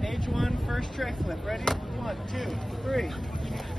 Page one, first tre flip. Ready? One, two, three.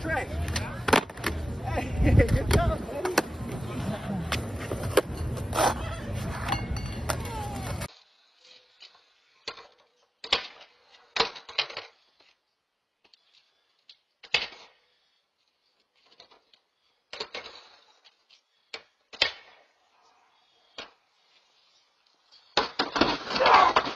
Tray. Hey, good job,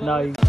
No.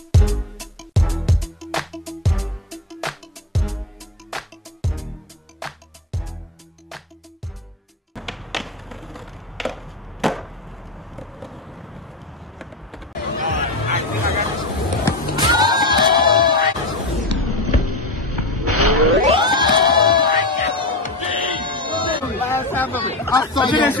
啊，这件事。